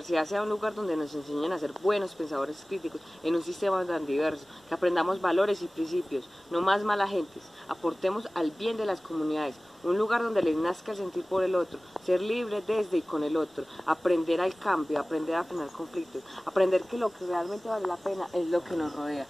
universidad sea un lugar donde nos enseñen a ser buenos pensadores críticos en un sistema tan diverso, que aprendamos valores y principios, no más mala gentes, aportemos al bien de las comunidades, un lugar donde les nazca sentir por el otro, ser libre desde y con el otro, aprender al cambio, aprender a frenar conflictos, aprender que lo que realmente vale la pena es lo que nos rodea,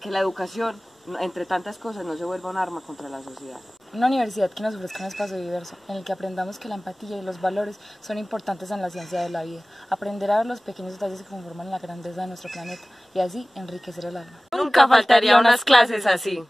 que la educación, entre tantas cosas, no se vuelva un arma contra la sociedad. Una universidad que nos ofrezca un espacio diverso, en el que aprendamos que la empatía y los valores son importantes en la ciencia de la vida, aprender a ver los pequeños detalles que conforman la grandeza de nuestro planeta y así enriquecer el alma. Nunca faltaría unas clases así.